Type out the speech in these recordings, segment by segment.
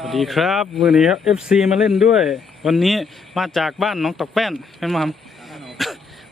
สวัสดีครับวันนี้ครับ FC มาเล่นด้วย วันนี้มาจากบ้านน้องตอกแป้นเห็นไหมครับ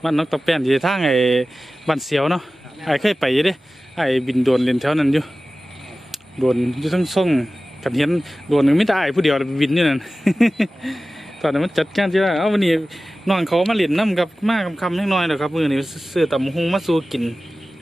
บ้านน้องตอกแป้นอยู่ทางไอ้บ้านเสียวเนาะไอ้เคยไปอยู่เด้ไอ้บินโดรนเล่นแถวนั้นอยู่โดรนอยู่ทั้งส่งกันเห็นโดรนไม่ได้อ้ายผู้เดียวบินอยู่นั่นตอนนั้นมันจัดการที่ว่าเอ้าวันนี้น้องเขามาเล่นน้ำกับมาคำๆนิดหน่อยเด้อครับมื้อนี้ซื้อตำบักหุงมาสู่กิน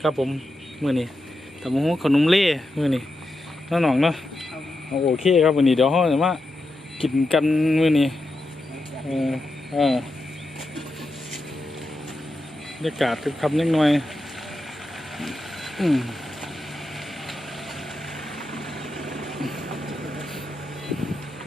ครับผมมื้อนี้ตำบักหุงขนมเล่มื้อนี้น้าน้องเนาะเอา โอเคครับวันนี้เดี๋ยวเราจะมากินกันมื้อนี้เออเออบรรยากาศคือคำนิดหน่อยอืม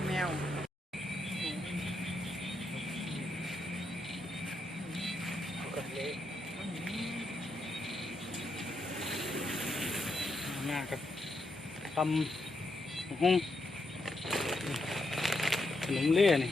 แมวมาครับตำ หุ้งขนมเล่นี่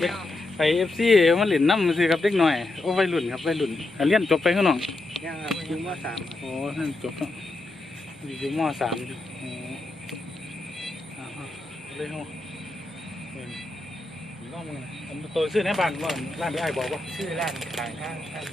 เด็กไปเอฟซีมาเล่นน้ำซื้อครับเด็กหน่อย โอ้วัยรุ่นครับวัยรุ่นอะเรียนจบไปข้างนอกยังครับอยูมสามโอ้ท่านจบแล้วอยู่มสามอยู่โอ้อ่าฮะเลยเฮาเอออยู่บ้านมึงนะอันตัวซื้อในบ้านว่าร้านที่ไอ้ายบอกว่า ชื่อร้านขายข้างข้าง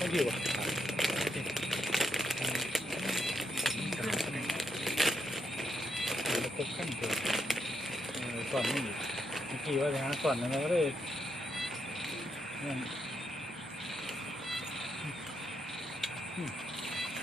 ต้องดีว่ะเดี๋ยวครบขั้ นตัวเออก่อนนี่เมื่อกี้ว่าจะหาก่อนนะเราก็ได้เนี่ยอืม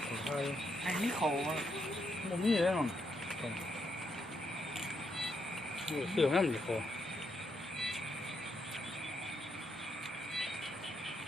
ขอไทยอันนี้เขาบ่มีแล้วน้องโอ้เสื้อมันอยู่คอ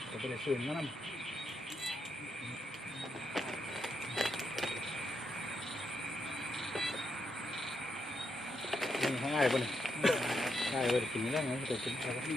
ก็ไปได้ซื้อมานำนี่ให้อ้ายบ่นี่อ้ายบ่ได้กินแล้วไงตัวกินแล้วก็นี่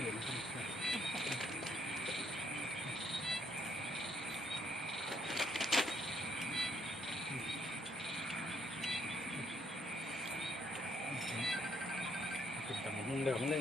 กินตำบักหุ่งเดี๋ยวมันเลย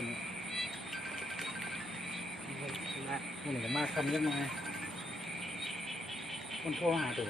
มันนี่ก็มาคำยังไงคนโทรหาตัว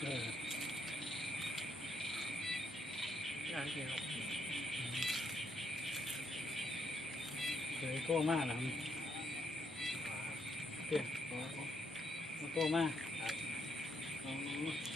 เออ ร้านเดียว เคย โทรมาแล้วเตี้ยมาโทรมา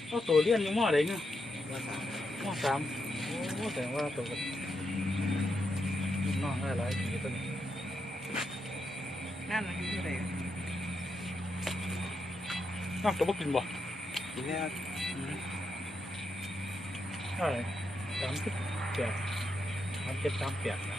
เอาตัวเรียนอยู่มอไหนเนาะมอสามโอ้แต่ว่าตัวกับลูกน้องได้หลายปีตัวนี้นั่นอายุเท่าไหร่นอกตัวบ่กินบ่ทีนี้ใช่สามสิบแปดสามเจ็ดสามแปดนะ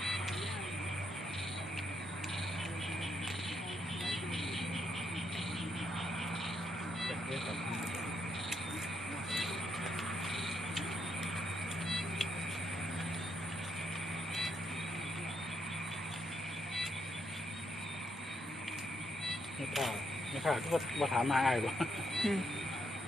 เจ็ดเจ็ดสามไม่กล้า ไม่กล้าก็ว่าถามมาไอ้ายบ่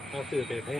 เราสื่อไปเพ่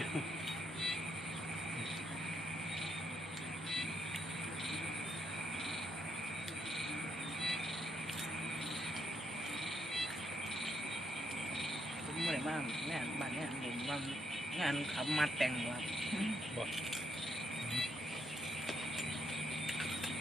ผมไม่ได้มากงานบ้านเนี่ยผมว่างานขับมาแต่งว่ะ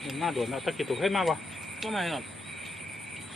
มันน่าโดนนะตะกี้ถูกให้มากวะก็ไม่หรอก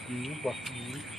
อืมวะอืม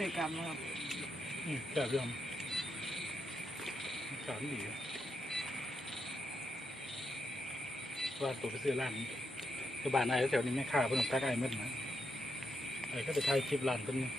ได้กรรมนะครับอืมแบบเรื่องสามดีอะว่าตัวไปซื้อร้านคือบ้านไอ้แถวนี้แม่ค้าเพิ่นเอาตักไอ้เมื่อนะไอ้ก็ไปถ่ายคลิปร้านเพิ่นนี่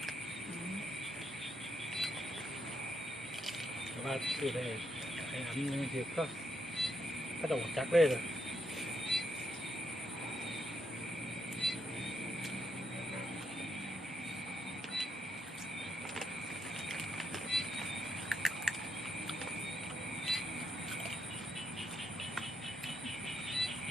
แต่ว่าซื้อได้ไอ้อันนึงทีก็ก็จะออกจักเลยเลย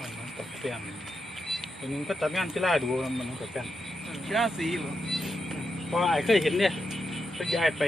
มันน้องตกเปลี่ยน ตัวนึงก็จัดงานกีฬาดูมันน้องตกเปลี่ยนกีฬาสีเหรอเพราะไอ้เคยเห็นเนี่ยก็ย้ายไป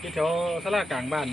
ที่แถวสลากลางบ้าน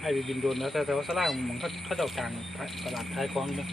ไอ้ไปบินโดนแล้วแต่แต่ว่าสลามันก็เขาเจ้ากลางตลาดท้ายคลองเนี่ย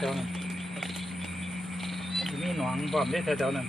แถวๆนั้นที่มีหนองพร้อมได้แถวๆนั้น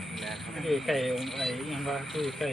ที่ใกล้ไอ้อิหยังว่าคือใกล้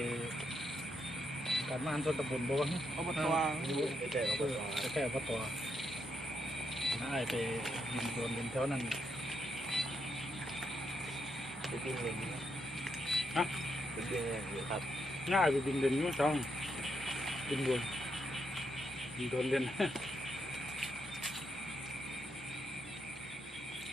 การมานส่วนตำบลบ่ว่าอบตใกล้ๆอบตใกล้ๆอบตน้าไอ้ไปบินโดนเป็นแถวนั้น ไปบินเองนะฮะไปบินเองอยู่ครับง่ายไปบินเดินอยู่ช่องบินโดนบินโดนเดิน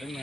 ทั้งไง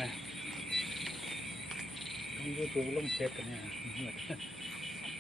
ต้องยูทูบลงเฟซกันเนี่ยเมื่อ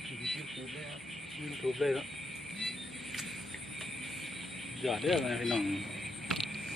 ยูทูบเลยครับยูทูบเลยแล้วหยอดเด้อมาพี่น้อง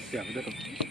เสียบเด้อครับ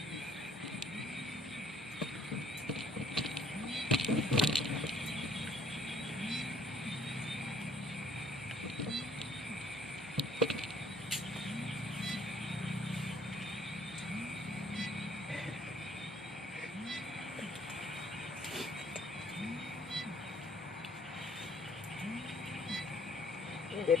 เออ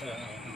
เอาเอา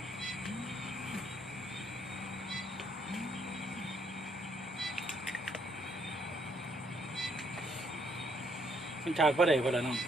มันชาติพ่อใดพ่อละน้อง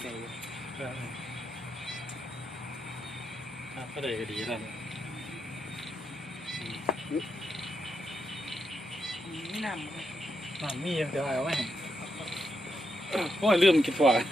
เออเออชาพ่อใดก็ดีแล้ว ไม่นำครับน้ำมีเดี๋ยวเอาไว้ให้โอ้ยลืมกินตัวอะ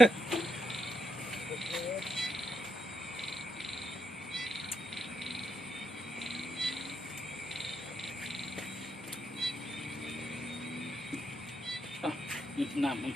นี่น้ำมัน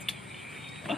อะ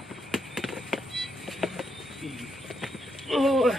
โอ้ย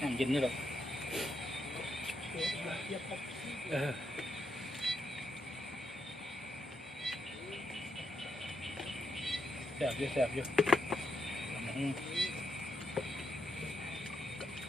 น้ำเย็นนี่หรอกเออ แสบอยู่แสบอยู่อืม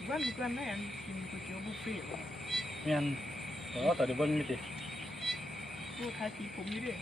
บ้านทุกคนได้อันกินก๋วยเตี๋ยวบุฟเฟ่ต์แม่นแต่ว่าต่อเดี๋ยวเบิ่งไม่ติลูกค้าตีผมนี่ด้วย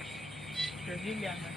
เดี๋ยวยิ่งยังนะ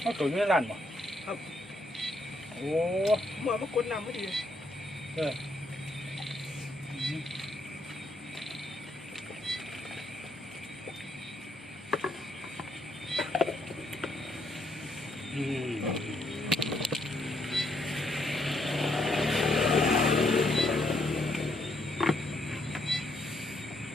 เขาตัวอยู่ในร้านบ่ครับ โอ้หมอมากดนำไม่ดีเอออืมอืม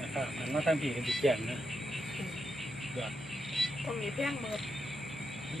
นะครับอันมาตั้งผีกันจิแก่นนะเดือดต้องมีแพงมือ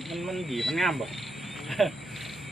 มันมันดีมันงามบ่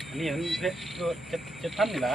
อันนี้มันเพชรเจ็ดเจ็ดพันนี่แหละ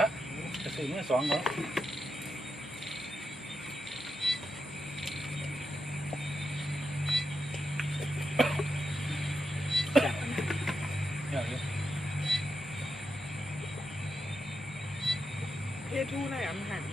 จะซื้อเมื่อสองเขาอยากอยู่ เพ ทูในอันหัน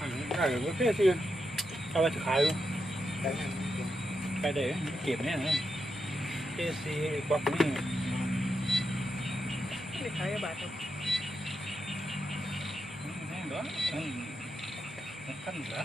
อันนี้ได้เลยว่าเพชรซื้อเอาไปจะขายอยู่แต่งานไปเด้อเก็บเนี่ยนะเอซีกวักนี่ไม่ขายบาทครับแห้งเด้อนั่นมันขั้นเหลือ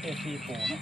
เอซีโปเนาะ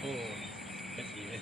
โอ้เฮ็ดดีเลย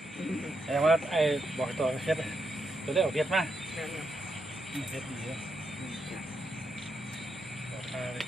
แต่ว่าไอ้บอกต่อเฮ็ดตัวได้ออกเฮ็ดมาแม่นครับอืมเฮ็ดดีเลยบอกค่าเลย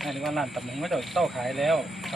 อันนี้ว่าร้านตำมงไม่ต้องเต้าขายแล้วท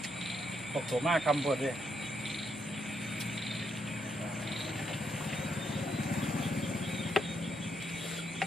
ำปกโสมาคำบดเลย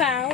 สาว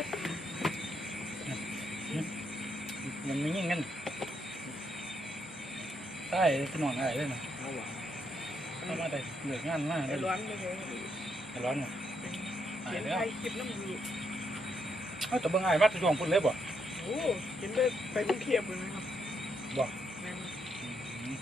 มันไม่ยิ่งกัน ใต้พี่น้องไอ้เลยนะเอาหวานเข้ามาได้เหลืองานมากเลไอ้ยร้อนไม่ใช่ร้อนเนี่ยตาเขียยนแล้วไทยคลิปน้ำมือเอาแต่เบิ่งไอ้วัดช่วงพุ่นเลยบ่โอ้เห็นได้ไปกรุงเทพเลยนะครับบ่แม่นครับ อืม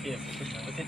เก็บขึ้นมาที่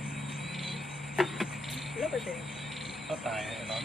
แล้วไปแต่ง เขาตายร้อน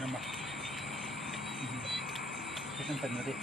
อัน นี้